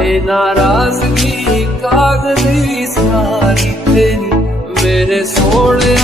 ते नाराज़गी कागदी सारी तेरी मेरे सोने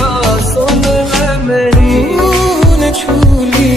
सुन ले मेरी तूने छूली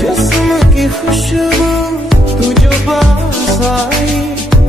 जिसम की खुशबू तू जो पास आई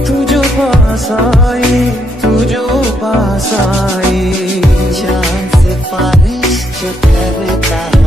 तू जो पास आई तू जो पास आई। जान से बारिश जो